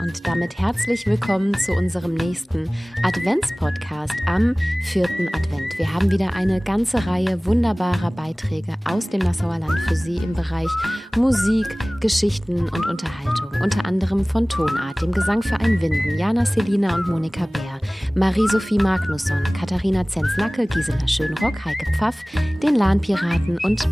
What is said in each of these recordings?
Und damit herzlich willkommen zu unserem nächsten Adventspodcast am vierten Advent. Wir haben wieder eine ganze Reihe wunderbarer Beiträge aus dem Nassauer Land für Sie im Bereich Musik, Geschichten und Unterhaltung. Unter anderem von Tonart, dem Gesangverein Winden, Jana Selina und Monika Bär, Marie-Sophie Magnusson, Katharina Zenz-Lacke, Gisela Schönrock, Heike Pfaff, den Lahnpiraten und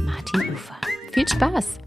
Martin Ufer. Viel Spaß!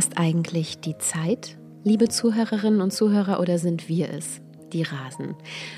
Rast eigentlich die Zeit, liebe Zuhörerinnen und Zuhörer, oder sind wir es, die rasen?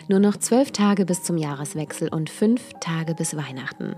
Nur noch zwölf Tage bis zum Jahreswechsel und fünf Tage bis Weihnachten.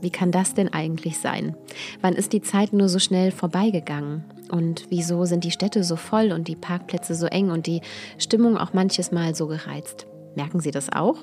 Wie kann das denn eigentlich sein? Wann ist die Zeit nur so schnell vorbeigegangen? Und wieso sind die Städte so voll und die Parkplätze so eng und die Stimmung auch manches Mal so gereizt? Merken Sie das auch?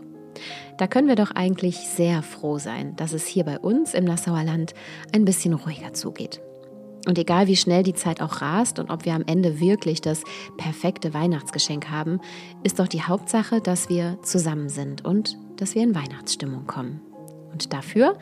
Da können wir doch eigentlich sehr froh sein, dass es hier bei uns im Nassauer Land ein bisschen ruhiger zugeht. Und egal wie schnell die Zeit auch rast und ob wir am Ende wirklich das perfekte Weihnachtsgeschenk haben, ist doch die Hauptsache, dass wir zusammen sind und dass wir in Weihnachtsstimmung kommen. Und dafür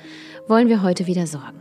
wollen wir heute wieder sorgen.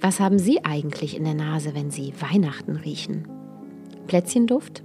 Was haben Sie eigentlich in der Nase, wenn Sie Weihnachten riechen? Plätzchenduft?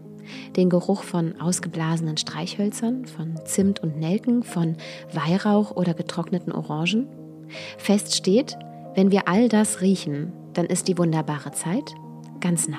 Den Geruch von ausgeblasenen Streichhölzern, von Zimt und Nelken, von Weihrauch oder getrockneten Orangen? Fest steht, wenn wir all das riechen, dann ist die wunderbare Zeit ganz nah.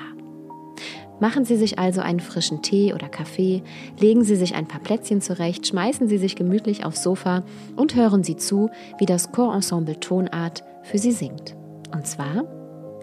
Machen Sie sich also einen frischen Tee oder Kaffee, legen Sie sich ein paar Plätzchen zurecht, schmeißen Sie sich gemütlich aufs Sofa und hören Sie zu, wie das Chorensemble Tonart für Sie singt. Und zwar,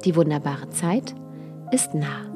die wunderbare Zeit ist nah.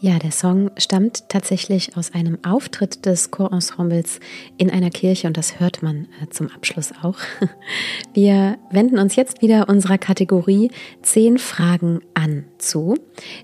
Ja, der Song stammt tatsächlich aus einem Auftritt des Chorensembles in einer Kirche und das hört man äh, zum Abschluss auch. Wir wenden uns jetzt wieder unserer Kategorie 10 Fragen an zu,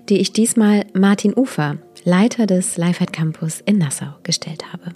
die ich diesmal Martin Ufer, Leiter des Lifehead Campus in Nassau, gestellt habe.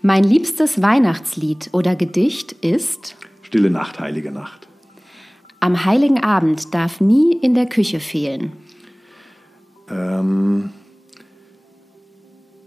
Mein liebstes Weihnachtslied oder Gedicht ist Stille Nacht, heilige Nacht. Am heiligen Abend darf nie in der Küche fehlen. Ähm,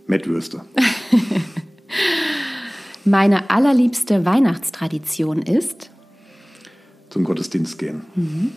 Mettwürste. Meine allerliebste Weihnachtstradition ist zum Gottesdienst gehen. Mhm.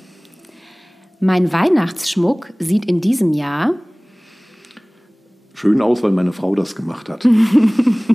Mein Weihnachtsschmuck sieht in diesem Jahr schön aus, weil meine Frau das gemacht hat.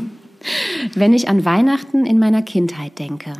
Wenn ich an Weihnachten in meiner Kindheit denke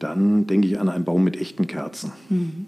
dann denke ich an einen Baum mit echten Kerzen. Mhm.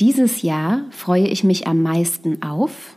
Dieses Jahr freue ich mich am meisten auf.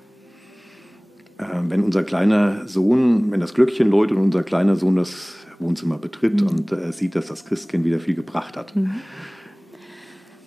Äh, wenn unser kleiner Sohn, wenn das Glöckchen läutet und unser kleiner Sohn das Wohnzimmer betritt mhm. und äh, sieht, dass das Christkind wieder viel gebracht hat. Mhm.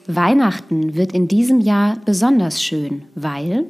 Weihnachten wird in diesem Jahr besonders schön, weil?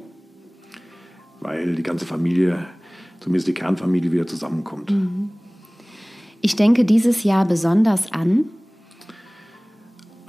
Weil die ganze Familie, zumindest die Kernfamilie, wieder zusammenkommt. Mhm. Ich denke dieses Jahr besonders an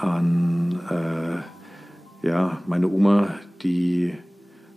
an äh, ja, meine Oma, die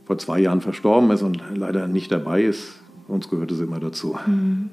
vor zwei Jahren verstorben ist und leider nicht dabei ist. Uns gehörte sie immer dazu. Mhm.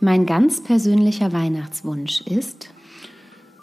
Mein ganz persönlicher Weihnachtswunsch ist?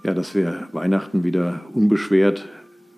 Ja, dass wir Weihnachten wieder unbeschwert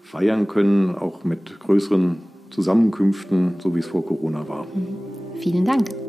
feiern können, auch mit größeren Zusammenkünften, so wie es vor Corona war. Mhm. Vielen Dank.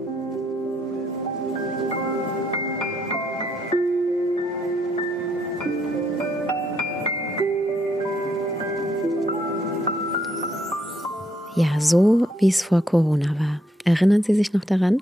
So wie es vor Corona war. Erinnern Sie sich noch daran?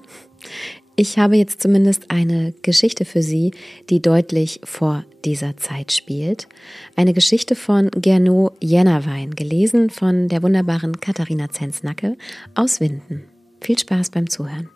Ich habe jetzt zumindest eine Geschichte für Sie, die deutlich vor dieser Zeit spielt. Eine Geschichte von Gernot Jennerwein, gelesen von der wunderbaren Katharina Zenznacke aus Winden. Viel Spaß beim Zuhören.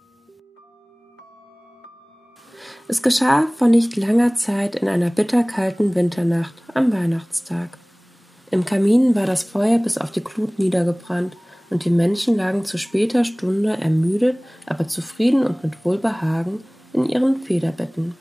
Es geschah vor nicht langer Zeit in einer bitterkalten Winternacht am Weihnachtstag. Im Kamin war das Feuer bis auf die Glut niedergebrannt und die Menschen lagen zu später Stunde ermüdet, aber zufrieden und mit Wohlbehagen in ihren Federbetten.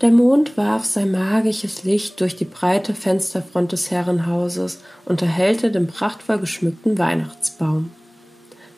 Der Mond warf sein magisches Licht durch die breite Fensterfront des Herrenhauses und erhellte den prachtvoll geschmückten Weihnachtsbaum.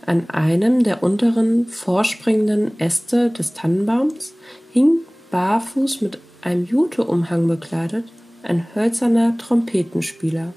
An einem der unteren vorspringenden Äste des Tannenbaums hing barfuß mit einem Juteumhang bekleidet ein hölzerner Trompetenspieler.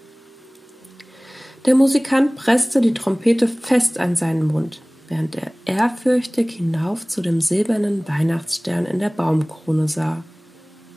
Der Musikant presste die Trompete fest an seinen Mund, während er ehrfürchtig hinauf zu dem silbernen Weihnachtsstern in der Baumkrone sah.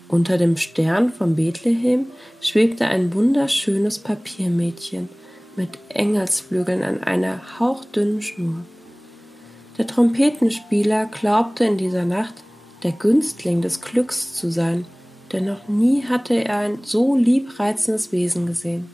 Unter dem Stern von Bethlehem schwebte ein wunderschönes Papiermädchen mit Engelsflügeln an einer hauchdünnen Schnur. Der Trompetenspieler glaubte in dieser Nacht der Günstling des Glücks zu sein, denn noch nie hatte er ein so liebreizendes Wesen gesehen.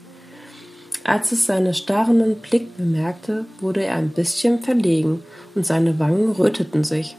Als es seinen starrenden Blick bemerkte, wurde er ein bisschen verlegen und seine Wangen röteten sich.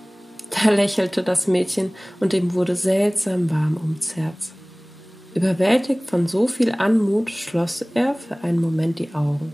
Da lächelte das Mädchen und ihm wurde seltsam warm ums Herz. Überwältigt von so viel Anmut schloss er für einen Moment die Augen.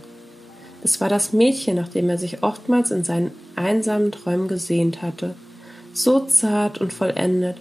Es war das Mädchen, nach dem er sich oftmals in seinen einsamen Träumen gesehnt hatte. So zart und vollendet,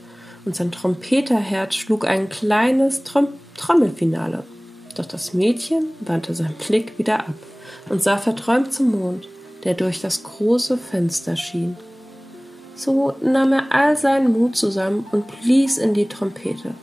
und sein Trompeterherz schlug ein kleines Trom Trommelfinale. Doch das Mädchen wandte seinen Blick wieder ab und sah verträumt zum Mond, der durch das große Fenster schien. So nahm er all seinen Mut zusammen und blies in die Trompete.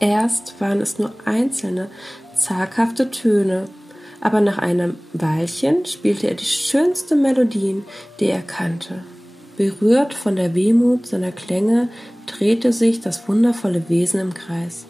Erst waren es nur einzelne, zaghafte Töne, aber nach einem Weilchen spielte er die schönste Melodien, die er kannte. Berührt von der Wehmut seiner Klänge drehte sich das wundervolle Wesen im Kreis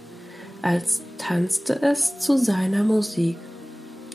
als tanzte es zu seiner Musik.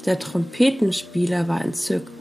Der Trompetenspieler war entzückt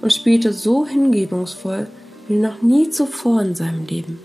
und spielte so hingebungsvoll wie noch nie zuvor in seinem Leben.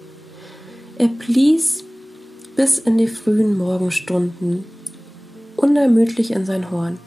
Er blies bis in die frühen Morgenstunden unermüdlich in sein Horn.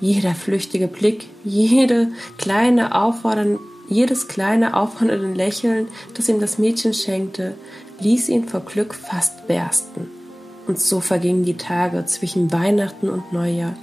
Jeder flüchtige Blick, jede kleine auffordernde, jedes kleine auffordernde Lächeln, das ihm das Mädchen schenkte, ließ ihn vor Glück fast bersten Und so vergingen die Tage zwischen Weihnachten und Neujahr.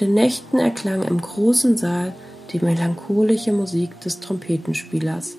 Den Nächten erklang im großen Saal die melancholische Musik des Trompetenspielers.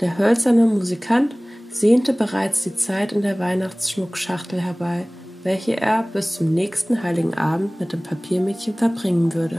Der hölzerne Musikant sehnte bereits die Zeit in der Weihnachtsschmuckschachtel herbei, welche er bis zum nächsten heiligen Abend mit dem Papiermädchen verbringen würde.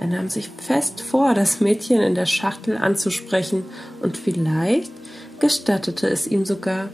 Er nahm sich fest vor, das Mädchen in der Schachtel anzusprechen, und vielleicht gestattete es ihm sogar,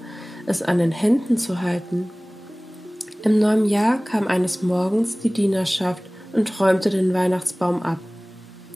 es an den Händen zu halten. Im neuen Jahr kam eines Morgens die Dienerschaft und räumte den Weihnachtsbaum ab.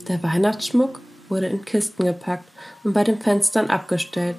Der Weihnachtsschmuck wurde in Kisten gepackt und bei den Fenstern abgestellt.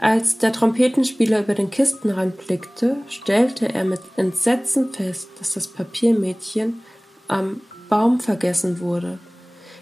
Als der Trompetenspieler über den Kistenrand blickte, stellte er mit Entsetzen fest, dass das Papiermädchen am Baum vergessen wurde.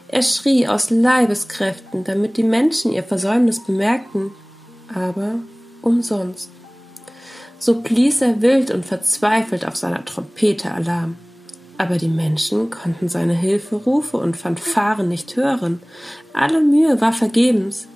Er schrie aus Leibeskräften, damit die Menschen ihr Versäumnis bemerkten, aber umsonst. So blies er wild und verzweifelt auf seiner Trompete Alarm. Aber die Menschen konnten seine Hilferufe und Fanfaren nicht hören. Alle Mühe war vergebens.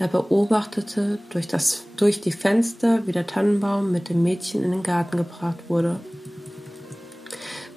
Er beobachtete durch, das, durch die Fenster, wie der Tannenbaum mit dem Mädchen in den Garten gebracht wurde.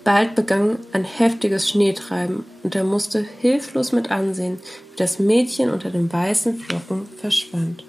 Bald begann ein heftiges Schneetreiben, und er musste hilflos mit ansehen, wie das Mädchen unter den weißen Flocken verschwand.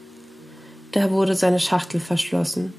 Da wurde seine Schachtel verschlossen.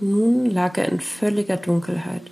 Nun lag er in völliger Dunkelheit.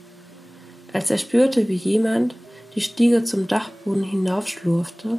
Als er spürte, wie jemand die Stiege zum Dachboden hinaufschlurfte,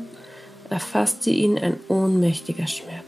erfasste ihn ein ohnmächtiger Schmerz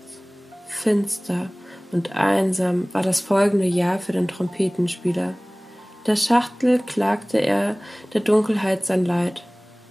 finster und einsam war das folgende Jahr für den Trompetenspieler. Der Schachtel klagte er der Dunkelheit sein Leid.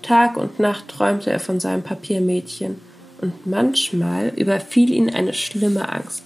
Tag und Nacht träumte er von seinem Papiermädchen, und manchmal überfiel ihn eine schlimme Angst,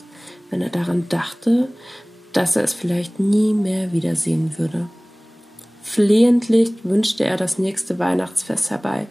wenn er daran dachte, dass er es vielleicht nie mehr wiedersehen würde. Flehentlich wünschte er das nächste Weihnachtsfest herbei,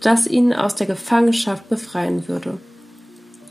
das ihn aus der Gefangenschaft befreien würde.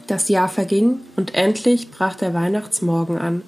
Das Jahr verging und endlich brach der Weihnachtsmorgen an.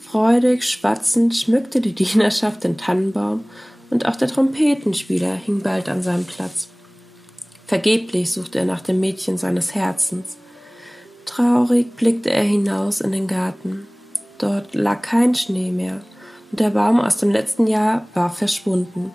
Freudig schwatzend schmückte die Dienerschaft den Tannenbaum und auch der Trompetenspieler hing bald an seinem Platz. Vergeblich suchte er nach dem Mädchen seines Herzens. Traurig blickte er hinaus in den Garten. Dort lag kein Schnee mehr, und der Baum aus dem letzten Jahr war verschwunden.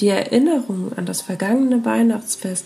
Die Erinnerung an das vergangene Weihnachtsfest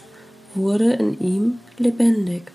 wurde in ihm lebendig.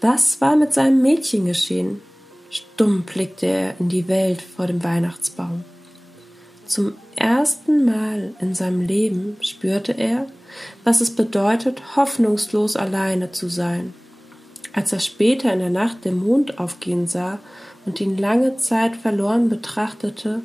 Was war mit seinem Mädchen geschehen? Stumm blickte er in die Welt vor dem Weihnachtsbaum. Zum ersten Mal in seinem Leben spürte er, was es bedeutet, hoffnungslos alleine zu sein. Als er später in der Nacht den Mond aufgehen sah und ihn lange Zeit verloren betrachtete,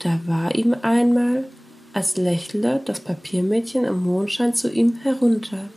da war ihm einmal, als lächle das Papiermädchen im Mondschein zu ihm herunter.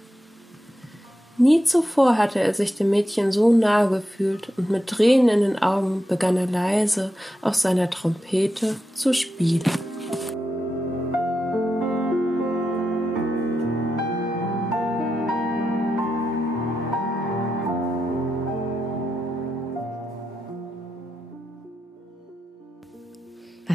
Nie zuvor hatte er sich dem Mädchen so nahe gefühlt, und mit Tränen in den Augen begann er leise auf seiner Trompete zu spielen.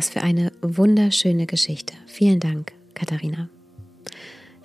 Was für eine wunderschöne Geschichte. Vielen Dank, Katharina.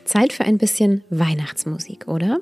Zeit für ein bisschen Weihnachtsmusik, oder?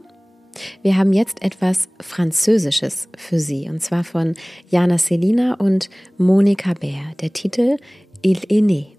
Wir haben jetzt etwas Französisches für Sie, und zwar von Jana Selina und Monika Bär. Der Titel Il est né.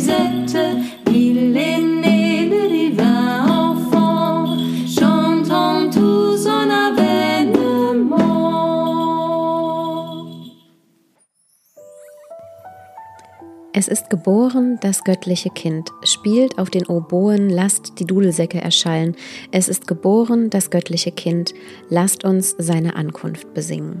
Es ist geboren das göttliche Kind, spielt auf den Oboen, lasst die Dudelsäcke erschallen. Es ist geboren das göttliche Kind, lasst uns seine Ankunft besingen.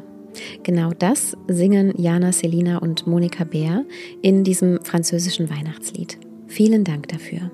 Genau das singen Jana Selina und Monika Bär in diesem französischen Weihnachtslied. Vielen Dank dafür.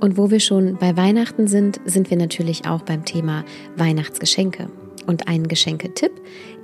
Und wo wir schon bei Weihnachten sind, sind wir natürlich auch beim Thema Weihnachtsgeschenke. Und einen Geschenketipp,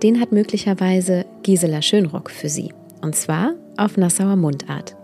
den hat möglicherweise Gisela Schönrock für Sie. Und zwar auf Nassauer Mundart.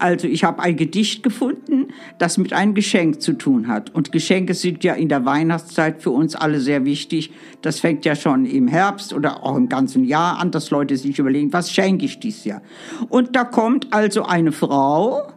Also ich habe ein Gedicht gefunden, das mit einem Geschenk zu tun hat. Und Geschenke sind ja in der Weihnachtszeit für uns alle sehr wichtig. Das fängt ja schon im Herbst oder auch im ganzen Jahr an, dass Leute sich überlegen, was schenke ich dieses Jahr. Und da kommt also eine Frau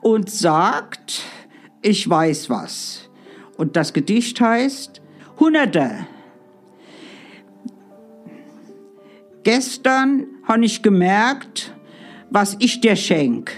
und sagt, ich weiß was. Und das Gedicht heißt Hunderte. Gestern habe ich gemerkt, was ich dir schenk.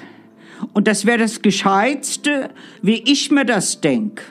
Und das wäre das Gescheitste, wie ich mir das denk.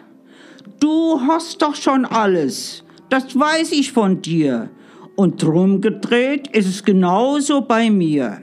Du hast doch schon alles, das weiß ich von dir. Und drum gedreht ist es genauso bei mir.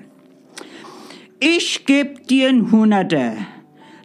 Ich geb dir ein Hunderter.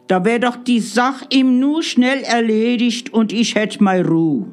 Da wär doch die Sach ihm nur schnell erledigt und ich hätt mal Ruh.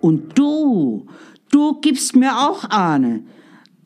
Und du, du gibst mir auch eine.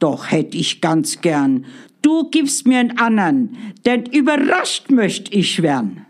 Doch hätt ich ganz gern, du gibst mir einen anderen, denn überrascht möcht ich werden.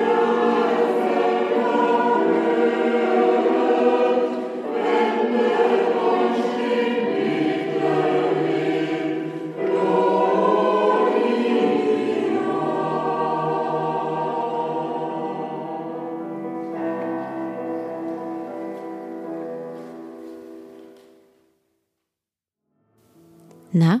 Na,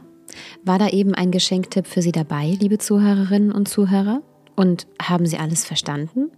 war da eben ein Geschenktipp für Sie dabei, liebe Zuhörerinnen und Zuhörer? Und haben Sie alles verstanden?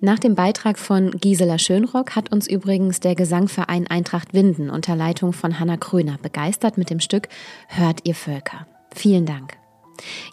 Nach dem Beitrag von Gisela Schönrock hat uns übrigens der Gesangverein Eintracht Winden unter Leitung von Hanna Kröner begeistert mit dem Stück Hört ihr Völker. Vielen Dank.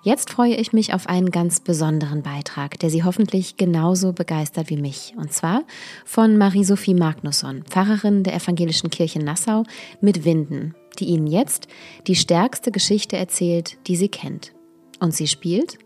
Jetzt freue ich mich auf einen ganz besonderen Beitrag, der Sie hoffentlich genauso begeistert wie mich. Und zwar von Marie-Sophie Magnusson, Pfarrerin der Evangelischen Kirche Nassau mit Winden, die Ihnen jetzt die stärkste Geschichte erzählt, die sie kennt. Und sie spielt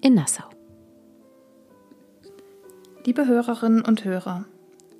in Nassau. Liebe Hörerinnen und Hörer,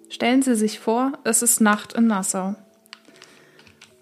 stellen Sie sich vor, es ist Nacht in Nassau.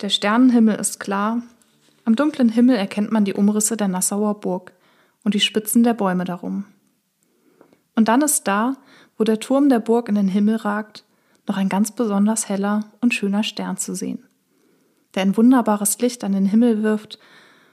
Der Sternenhimmel ist klar, am dunklen Himmel erkennt man die Umrisse der Nassauer Burg und die Spitzen der Bäume darum. Und dann ist da, wo der Turm der Burg in den Himmel ragt, noch ein ganz besonders heller und schöner Stern zu sehen, der ein wunderbares Licht an den Himmel wirft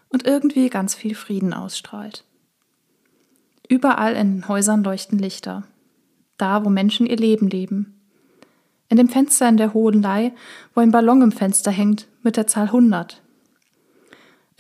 und irgendwie ganz viel Frieden ausstrahlt. Überall in den Häusern leuchten Lichter, da wo Menschen ihr Leben leben. In dem Fenster in der Hohenlei, wo ein Ballon im Fenster hängt mit der Zahl 100,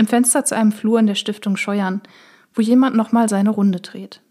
im Fenster zu einem Flur in der Stiftung Scheuern, wo jemand nochmal seine Runde dreht.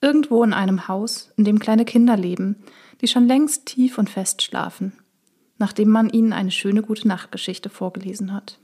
Irgendwo in einem Haus, in dem kleine Kinder leben, die schon längst tief und fest schlafen, nachdem man ihnen eine schöne gute Nachtgeschichte vorgelesen hat.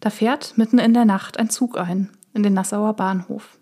Da fährt mitten in der Nacht ein Zug ein, in den Nassauer Bahnhof.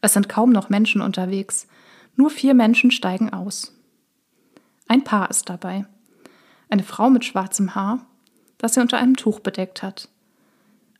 Es sind kaum noch Menschen unterwegs, nur vier Menschen steigen aus. Ein Paar ist dabei. Eine Frau mit schwarzem Haar das sie unter einem Tuch bedeckt hat.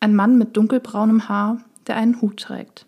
Ein Mann mit dunkelbraunem Haar, der einen Hut trägt.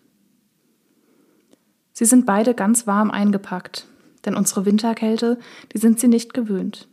Sie sind beide ganz warm eingepackt, denn unsere Winterkälte, die sind sie nicht gewöhnt.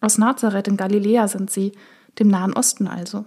Aus Nazareth in Galiläa sind sie, dem Nahen Osten also.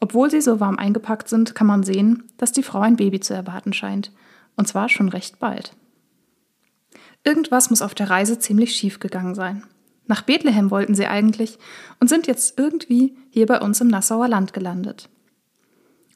Obwohl sie so warm eingepackt sind, kann man sehen, dass die Frau ein Baby zu erwarten scheint, und zwar schon recht bald. Irgendwas muss auf der Reise ziemlich schief gegangen sein. Nach Bethlehem wollten sie eigentlich und sind jetzt irgendwie hier bei uns im Nassauer Land gelandet.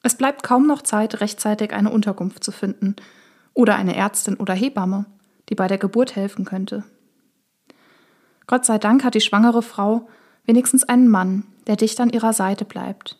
Es bleibt kaum noch Zeit, rechtzeitig eine Unterkunft zu finden oder eine Ärztin oder Hebamme, die bei der Geburt helfen könnte. Gott sei Dank hat die schwangere Frau wenigstens einen Mann, der dicht an ihrer Seite bleibt.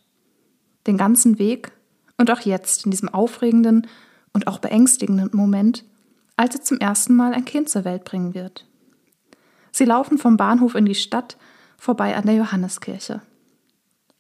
Den ganzen Weg und auch jetzt in diesem aufregenden und auch beängstigenden Moment, als sie zum ersten Mal ein Kind zur Welt bringen wird. Sie laufen vom Bahnhof in die Stadt, vorbei an der Johanneskirche.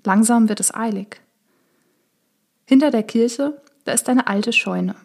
Langsam wird es eilig. Hinter der Kirche, da ist eine alte Scheune.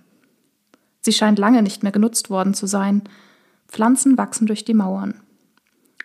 Sie scheint lange nicht mehr genutzt worden zu sein. Pflanzen wachsen durch die Mauern.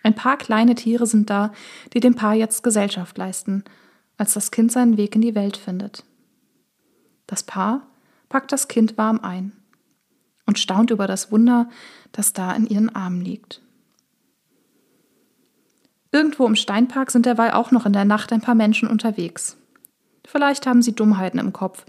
Ein paar kleine Tiere sind da, die dem Paar jetzt Gesellschaft leisten, als das Kind seinen Weg in die Welt findet. Das Paar packt das Kind warm ein und staunt über das Wunder, das da in ihren Armen liegt. Irgendwo im Steinpark sind derweil auch noch in der Nacht ein paar Menschen unterwegs. Vielleicht haben sie Dummheiten im Kopf.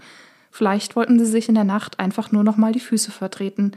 Vielleicht wollten sie sich in der Nacht einfach nur noch mal die Füße vertreten,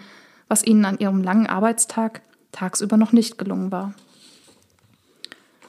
was ihnen an ihrem langen Arbeitstag tagsüber noch nicht gelungen war.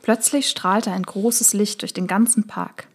Plötzlich strahlte ein großes Licht durch den ganzen Park.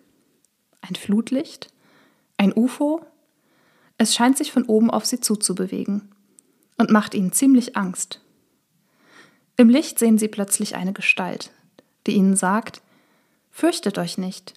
Ein Flutlicht? Ein UFO? Es scheint sich von oben auf sie zuzubewegen und macht ihnen ziemlich Angst. Im Licht sehen sie plötzlich eine Gestalt, die ihnen sagt, Fürchtet euch nicht.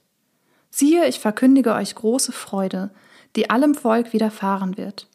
Siehe, ich verkündige euch große Freude, die allem Volk widerfahren wird.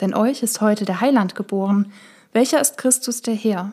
Denn euch ist heute der Heiland geboren, welcher ist Christus der Herr.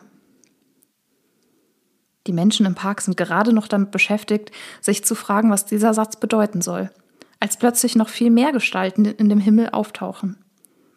Die Menschen im Park sind gerade noch damit beschäftigt, sich zu fragen, was dieser Satz bedeuten soll, als plötzlich noch viel mehr Gestalten in dem Himmel auftauchen.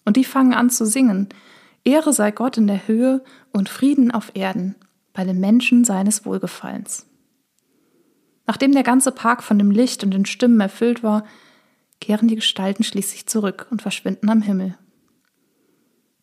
Und die fangen an zu singen, Ehre sei Gott in der Höhe und Frieden auf Erden bei den Menschen seines Wohlgefallens. Nachdem der ganze Park von dem Licht und den Stimmen erfüllt war, kehren die Gestalten schließlich zurück und verschwinden am Himmel.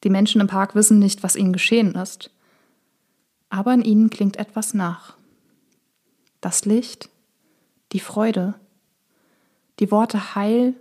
Die Menschen im Park wissen nicht, was ihnen geschehen ist, aber in ihnen klingt etwas nach. Das Licht, die Freude, die Worte Heil,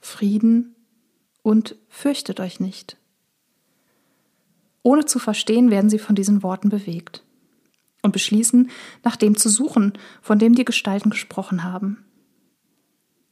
Frieden und fürchtet euch nicht. Ohne zu verstehen, werden sie von diesen Worten bewegt und beschließen, nach dem zu suchen, von dem die Gestalten gesprochen haben.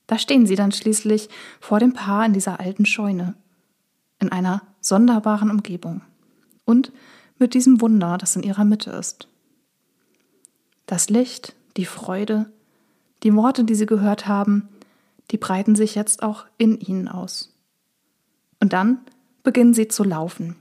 Da stehen sie dann schließlich vor dem Paar in dieser alten Scheune, in einer sonderbaren Umgebung und mit diesem Wunder, das in ihrer Mitte ist. Das Licht, die Freude, die Worte, die sie gehört haben, die breiten sich jetzt auch in ihnen aus. Und dann beginnen sie zu laufen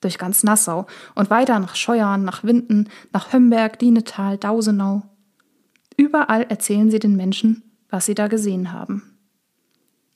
durch ganz Nassau und weiter nach Scheuern, nach Winden, nach Hömberg, Dienetal, Dausenau. Überall erzählen sie den Menschen was sie da gesehen haben.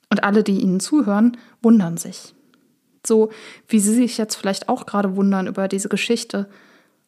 Und alle, die ihnen zuhören, wundern sich. So wie sie sich jetzt vielleicht auch gerade wundern über diese Geschichte,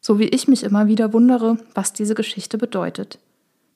so wie ich mich immer wieder wundere, was diese Geschichte bedeutet,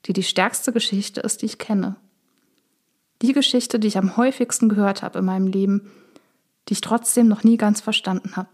die die stärkste Geschichte ist, die ich kenne. Die Geschichte, die ich am häufigsten gehört habe in meinem Leben, die ich trotzdem noch nie ganz verstanden habe.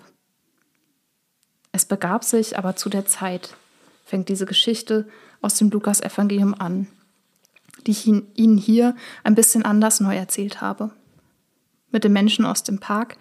Es begab sich aber zu der Zeit, fängt diese Geschichte aus dem Lukas-Evangelium an, die ich Ihnen hier ein bisschen anders neu erzählt habe. Mit den Menschen aus dem Park,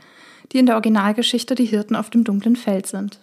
die in der Originalgeschichte die Hirten auf dem dunklen Feld sind.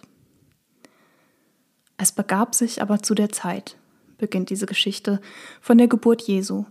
Es begab sich aber zu der Zeit, beginnt diese Geschichte von der Geburt Jesu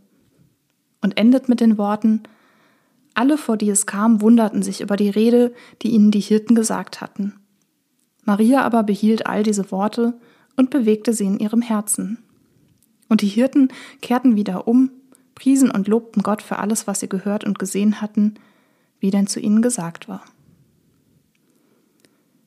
und endet mit den Worten, alle, vor die es kam, wunderten sich über die Rede, die ihnen die Hirten gesagt hatten. Maria aber behielt all diese Worte und bewegte sie in ihrem Herzen. Und die Hirten kehrten wieder um, priesen und lobten Gott für alles, was sie gehört und gesehen hatten, wie denn zu ihnen gesagt war.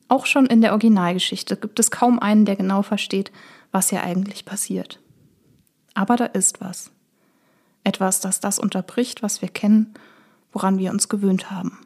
Auch schon in der Originalgeschichte gibt es kaum einen, der genau versteht, was hier eigentlich passiert. Aber da ist was. Etwas, das das unterbricht, was wir kennen, woran wir uns gewöhnt haben.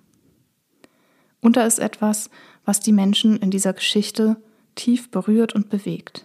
Und da ist etwas, was die Menschen in dieser Geschichte tief berührt und bewegt.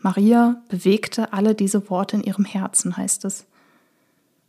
Maria bewegte alle diese Worte in ihrem Herzen, heißt es.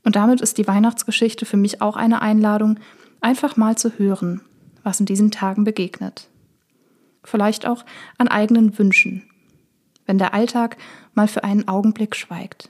Und damit ist die Weihnachtsgeschichte für mich auch eine Einladung, einfach mal zu hören, was in diesen Tagen begegnet. Vielleicht auch an eigenen Wünschen, wenn der Alltag mal für einen Augenblick schweigt.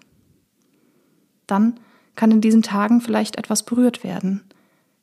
Dann kann in diesen Tagen vielleicht etwas berührt werden.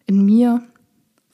In mir,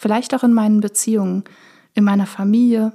vielleicht auch in meinen Beziehungen, in meiner Familie,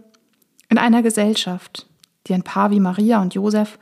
in einer Gesellschaft, die ein Paar wie Maria und Josef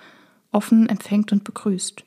offen empfängt und begrüßt.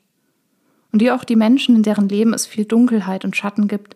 Und die auch die Menschen, in deren Leben es viel Dunkelheit und Schatten gibt,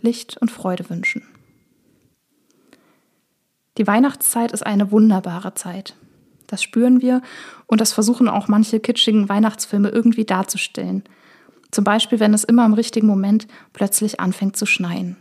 Licht und Freude wünschen. Die Weihnachtszeit ist eine wunderbare Zeit. Das spüren wir und das versuchen auch manche kitschigen Weihnachtsfilme irgendwie darzustellen. Zum Beispiel, wenn es immer im richtigen Moment plötzlich anfängt zu schneien.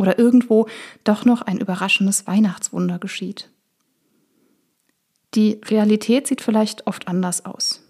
Oder irgendwo doch noch ein überraschendes Weihnachtswunder geschieht. Die Realität sieht vielleicht oft anders aus.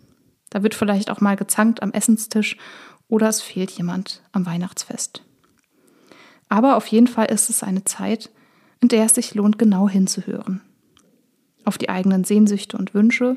Da wird vielleicht auch mal gezankt am Essenstisch oder es fehlt jemand am Weihnachtsfest. Aber auf jeden Fall ist es eine Zeit, in der es sich lohnt, genau hinzuhören. Auf die eigenen Sehnsüchte und Wünsche,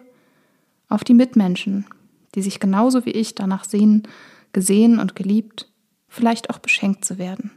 auf die Mitmenschen, die sich genauso wie ich danach sehnen, gesehen und geliebt, vielleicht auch beschenkt zu werden.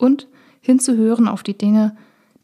Und hinzuhören auf die Dinge,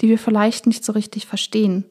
die wir vielleicht nicht so richtig verstehen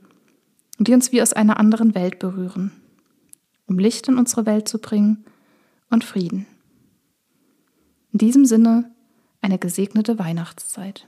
und die uns wie aus einer anderen Welt berühren, um Licht in unsere Welt zu bringen und Frieden. In diesem Sinne eine gesegnete Weihnachtszeit.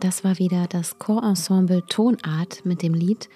Und das war wieder das Chorensemble Tonart mit dem Lied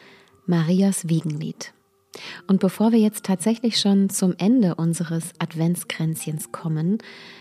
Marias Wiegenlied. Und bevor wir jetzt tatsächlich schon zum Ende unseres Adventskränzchens kommen,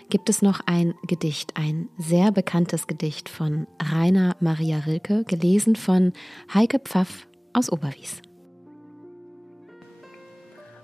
gibt es noch ein Gedicht, ein sehr bekanntes Gedicht von Rainer Maria Rilke, gelesen von Heike Pfaff aus Oberwies.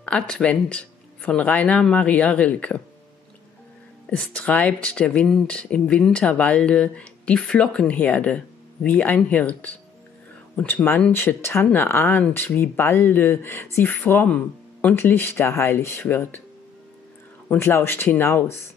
Advent von Rainer Maria Rilke. Es treibt der Wind im Winterwalde die Flockenherde wie ein Hirt. Und manche Tanne ahnt, wie balde sie fromm und lichterheilig wird. Und lauscht hinaus,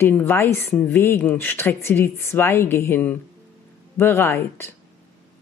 den weißen Wegen streckt sie die Zweige hin, bereit,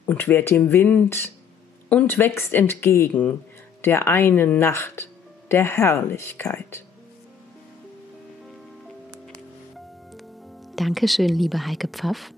und wehrt dem Wind und wächst entgegen der einen Nacht der Herrlichkeit. Dankeschön, liebe Heike Pfaff.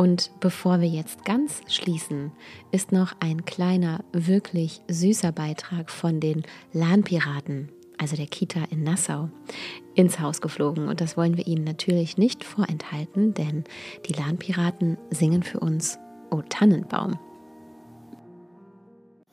Und bevor wir jetzt ganz schließen, ist noch ein kleiner, wirklich süßer Beitrag von den Lahnpiraten, also der Kita in Nassau, ins Haus geflogen. Und das wollen wir Ihnen natürlich nicht vorenthalten, denn die Lahnpiraten singen für uns O Tannenbaum.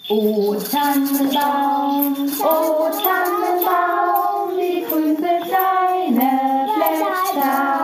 O Tannenbaum, o Tannenbaum, wie grün sind deine Blätter.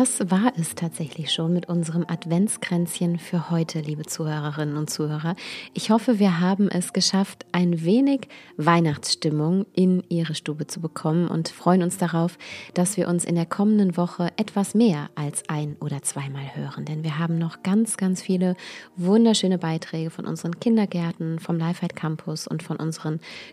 Das war es tatsächlich schon mit unserem Adventskränzchen für heute, liebe Zuhörerinnen und Zuhörer. Ich hoffe, wir haben es geschafft, ein wenig Weihnachtsstimmung in Ihre Stube zu bekommen und freuen uns darauf, dass wir uns in der kommenden Woche etwas mehr als ein oder zweimal hören. Denn wir haben noch ganz, ganz viele wunderschöne Beiträge von unseren Kindergärten, vom Lifeheit Campus und von unseren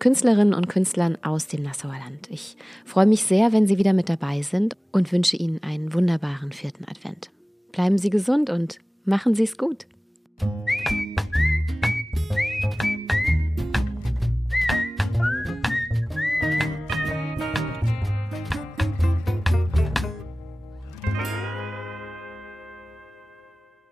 Künstlerinnen und Künstlern aus dem Nassauer Land. Ich freue mich sehr, wenn Sie wieder mit dabei sind und wünsche Ihnen einen wunderbaren vierten Advent. Bleiben Sie gesund und machen Sie es gut.